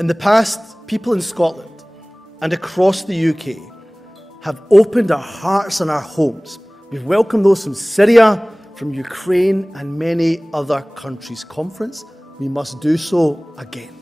In the past, people in Scotland and across the UK have opened our hearts and our homes. We've welcomed those from Syria, from Ukraine, and many other countries. Conference, we must do so again.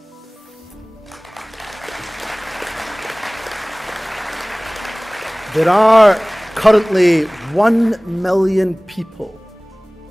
There are currently 1 million people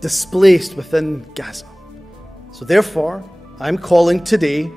displaced within Gaza. So, therefore, I'm calling today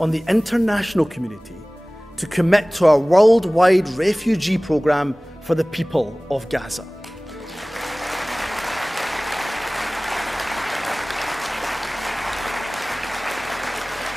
on the international community to commit to a worldwide refugee program for the people of Gaza.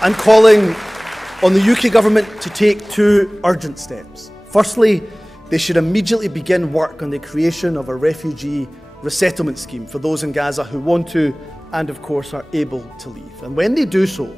I'm calling on the UK government to take two urgent steps. Firstly, they should immediately begin work on the creation of a refugee resettlement scheme for those in Gaza who want to and, of course, are able to leave. And when they do so,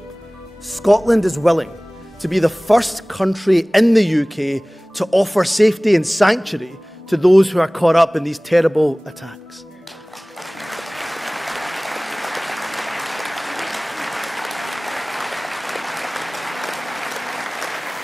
Scotland is willing to be the first country in the UK to offer safety and sanctuary to those who are caught up in these terrible attacks.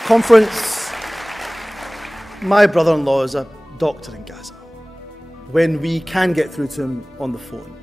Conference, my brother in law is a doctor in Gaza. When we can get through to him on the phone,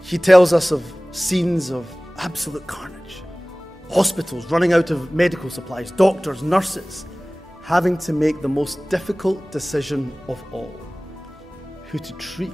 he tells us of scenes of absolute carnage hospitals running out of medical supplies, doctors, nurses having to make the most difficult decision of all who to treat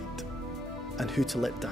and who to let die.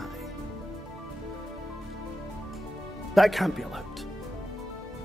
That can't be allowed.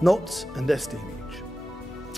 Not in this day and age.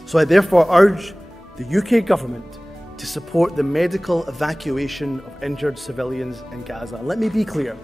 So I therefore urge the UK government to support the medical evacuation of injured civilians in Gaza. Let me be clear.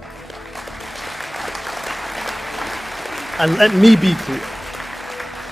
And let me be clear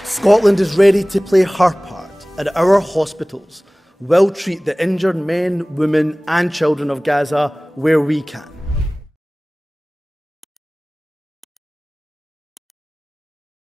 Scotland is ready to play her part, and our hospitals will treat the injured men, women, and children of Gaza where we can.